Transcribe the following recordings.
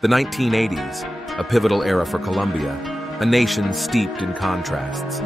The 1980s, a pivotal era for Colombia, a nation steeped in contrasts.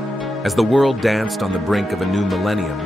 As the world danced on the brink of a new millennium,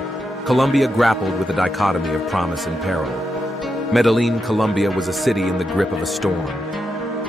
Colombia grappled with a dichotomy of promise and peril. Medellin, Colombia was a city in the grip of a storm.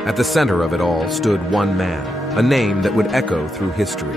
At the center of it all stood one man, a name that would echo through history.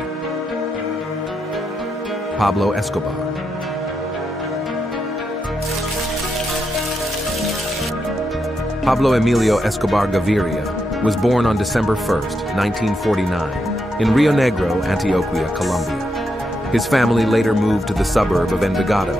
Pablo Escobar. Pablo Emilio Escobar Gaviria was born on December 1, 1949, in Rionegro, Antioquia, Colombia. His family later moved to the suburb of Envigado.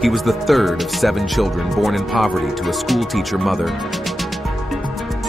He was the third of seven children born in poverty to a schoolteacher mother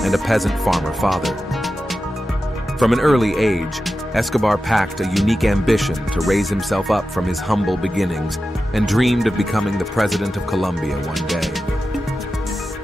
and a peasant farmer father. From an early age, Escobar packed a unique ambition to raise himself up from his humble beginnings and dreamed of becoming the president of Colombia one day.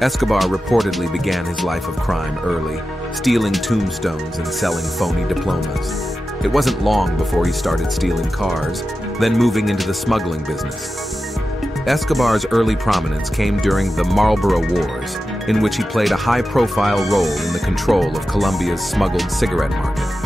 Escobar reportedly began his life of crime early, stealing tombstones and selling phony diplomas. It wasn't long before he started stealing cars, then moving into the smuggling business. Escobar's early prominence came during the Marlboro Wars, in which he played a high-profile role in the control of Colombia's smuggled cigarette market.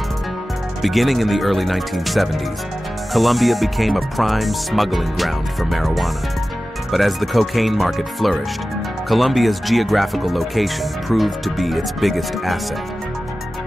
Beginning in the early 1970s, Colombia became a prime smuggling ground for marijuana. But as the cocaine market flourished, Colombia's geographical location proved to be its biggest asset.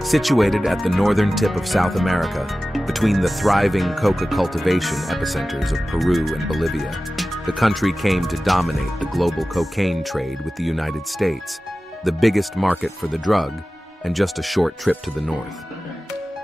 Situated at the northern tip of South America, between the thriving coca cultivation epicenters of Peru and Bolivia, the country came to dominate the global cocaine trade with the United States, the biggest market for the drug, and just a short trip to the north.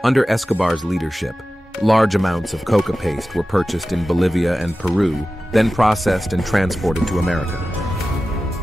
Under Escobar's leadership, Large amounts of coca paste were purchased in Bolivia and Peru, then processed and transported to America.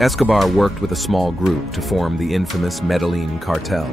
Escobar worked with a small group to form the infamous Medellin cartel.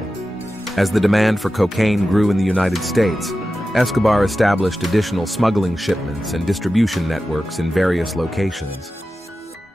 As the demand for cocaine grew in the United States, Escobar established additional smuggling shipments and distribution networks in various locations.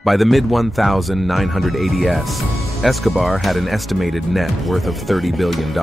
By the mid-1980s, Escobar had an estimated net worth of $30 billion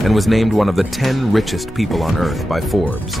and was named one of the 10 richest people on Earth by Forbes.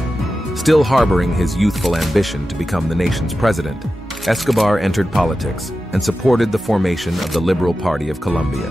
Still harboring his youthful ambition to become the nation's president, Escobar entered politics and supported the formation of the Liberal Party of Colombia.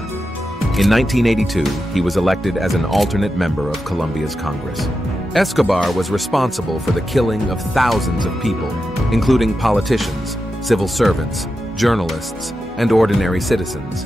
In 1982, he was elected as an alternate member of Colombia's Congress. Escobar was responsible for the killing of thousands of people, including politicians, civil servants, journalists, and ordinary citizens.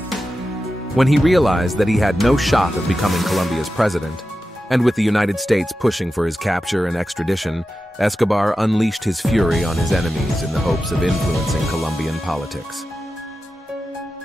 When he realized that he had no shot of becoming Colombia's president, and with the United States pushing for his capture and extradition, Escobar unleashed his fury on his enemies in the hopes of influencing Colombian politics.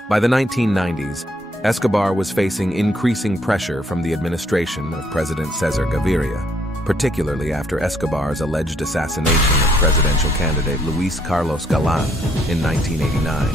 By the 1990s, Escobar was facing increasing pressure from the administration of President Cesar Gaviria particularly after Escobar's alleged assassination of presidential candidate Luis Carlos Galan in 1989.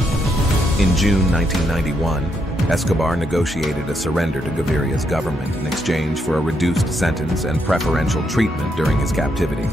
In June 1991, Escobar negotiated a surrender to Gaviria's government in exchange for a reduced sentence and preferential treatment during his captivity.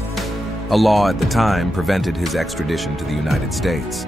A law at the time prevented his extradition to the United States.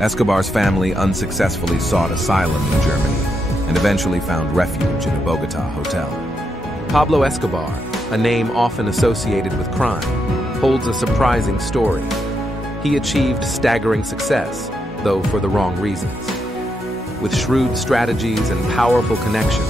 Escobar's family unsuccessfully sought asylum in Germany and eventually found refuge in a Bogota hotel. Pablo Escobar, a name often associated with crime, holds a surprising story. He achieved staggering success, though for the wrong reasons. With shrewd strategies and powerful connections,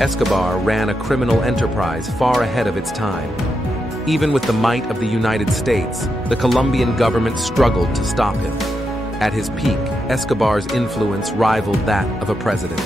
Escobar ran a criminal enterprise far ahead of its time. Even with the might of the United States, the Colombian government struggled to stop him. At his peak, Escobar's influence rivaled that of a president.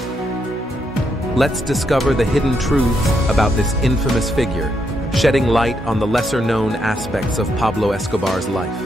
Let's discover the hidden truths about this infamous figure shedding light on the lesser-known aspects of Pablo Escobar's life.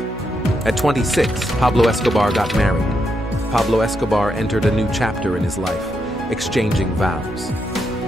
At 26, Pablo Escobar got married. Pablo Escobar entered a new chapter in his life, exchanging vows.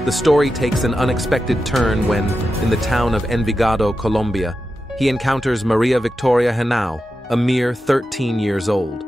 The story takes an unexpected turn when, in the town of Envigado, Colombia, he encounters Maria Victoria Henao, a mere 13 years old.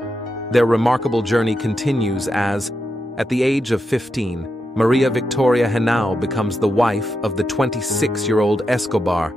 Their remarkable journey continues as, at the age of 15, Maria Victoria Henao becomes the wife of the 26-year-old Escobar.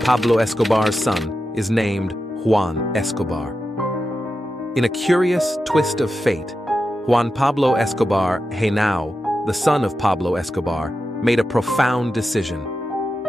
Pablo Escobar's son is named Juan Escobar. In a curious twist of fate, Juan Pablo Escobar Henao, the son of Pablo Escobar, made a profound decision.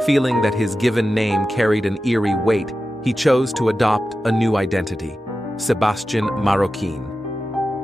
Feeling that his given name carried an eerie weight, he chose to adopt a new identity, Sebastian Marroquin.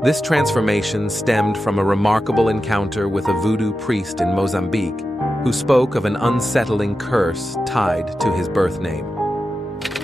This transformation stemmed from a remarkable encounter with a voodoo priest in Mozambique who spoke of an unsettling curse tied to his birth name.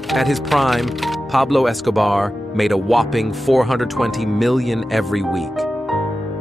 At his prime, Pablo Escobar made a whopping 420 million every week.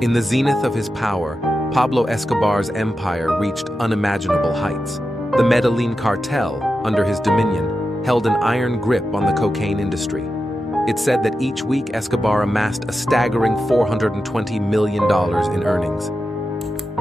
In the zenith of his power, Pablo Escobar's empire reached unimaginable heights. The Medellin cartel, under his dominion, held an iron grip on the cocaine industry. It said that each week Escobar amassed a staggering $420 million in earnings.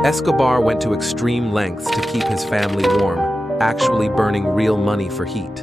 Escobar went to extreme lengths to keep his family warm, actually burning real money for heat.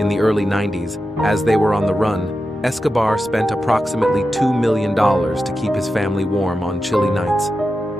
In the early 90s, as they were on the run, Escobar spent approximately $2 million to keep his family warm on chilly nights.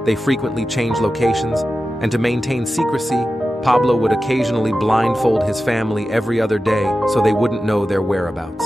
They frequently changed locations, and to maintain secrecy, Pablo would occasionally blindfold his family every other day so they wouldn't know their whereabouts.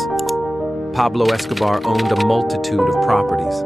Pablo Escobar owned a multitude of properties.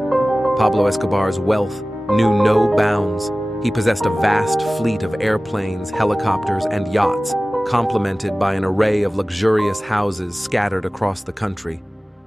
Pablo Escobar's wealth knew no bounds. He possessed a vast fleet of airplanes, helicopters, and yachts, complemented by an array of luxurious houses scattered across the country.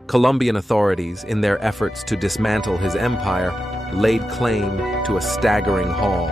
Colombian authorities, in their efforts to dismantle his empire, laid claim to a staggering haul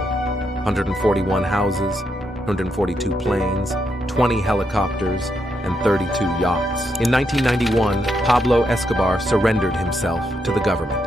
141 houses, 142 planes, 20 helicopters, and 32 yachts. In 1991, Pablo Escobar surrendered himself to the government.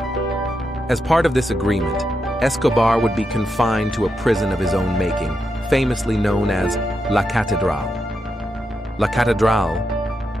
As part of this agreement, Escobar would be confined to a prison of his own making, famously known as La Catedral. La Catedral,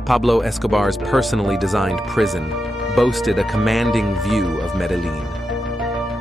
Pablo Escobar's personally designed prison, boasted a commanding view of Medellin.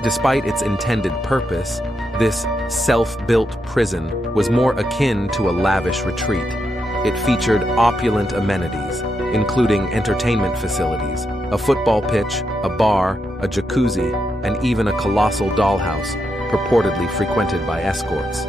Despite its intended purpose, this self-built prison was more akin to a lavish retreat. It featured opulent amenities, including entertainment facilities, a football pitch, a bar, a jacuzzi, and even a colossal dollhouse, purportedly frequented by escorts.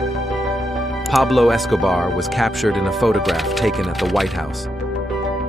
Pablo Escobar was captured in a photograph taken at the White House.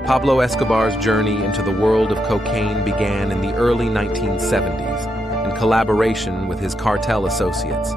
Pablo Escobar's journey into the world of cocaine began in the early 1970s in collaboration with his cartel associates.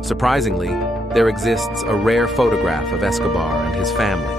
Surprisingly, there exists a rare photograph of Escobar and his family,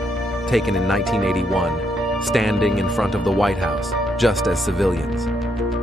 taken in 1981, standing in front of the White House, just as civilians.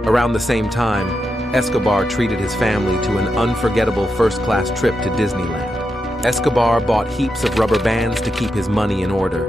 Around the same time, Escobar treated his family to an unforgettable first-class trip to Disneyland. Escobar bought heaps of rubber bands to keep his money in order.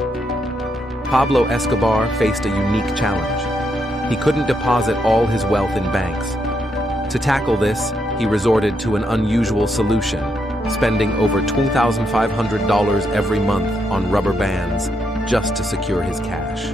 Pablo Escobar faced a unique challenge. He couldn't deposit all his wealth in banks. To tackle this, he resorted to an unusual solution, spending over $2,500 every month on rubber bands just to secure his cash.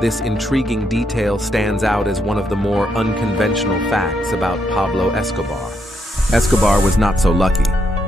This intriguing detail stands out as one of the more unconventional facts about Pablo Escobar. Escobar was not so lucky.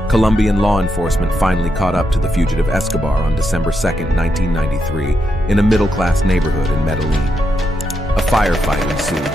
Colombian law enforcement finally caught up to the fugitive Escobar on December 2, 1993, in a middle-class neighborhood in Medellin. A firefight ensued,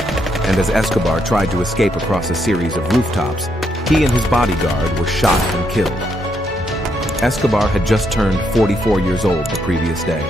and as Escobar tried to escape across a series of rooftops, he and his bodyguard were shot and killed. Escobar had just turned 44 years old the previous day.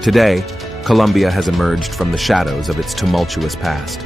Today, Colombia has emerged from the shadows of its tumultuous past.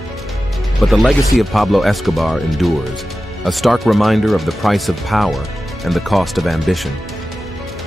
But the legacy of Pablo Escobar endures, a stark reminder of the price of power and the cost of ambition.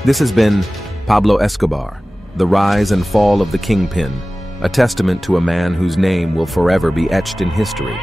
This has been Pablo Escobar, the rise and fall of the kingpin, a testament to a man whose name will forever be etched in history.